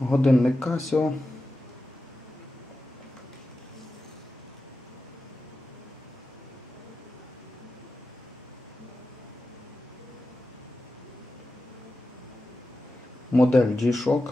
Годинник Casio. Модель G-Shock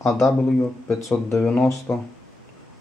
AW 590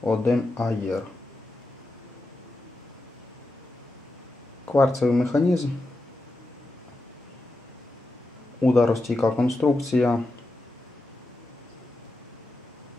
1AR. Кварцевий механізм. Ударостійка конструкція.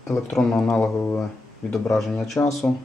Електронно-аналогове відображення часу.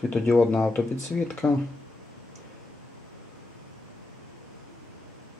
Світодіодна автопідсвітка.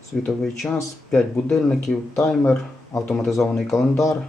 Світовий час, 5 будильників, таймер, автоматизований календар.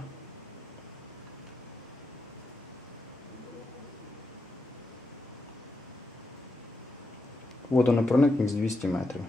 Водонепроникність 200 метрів.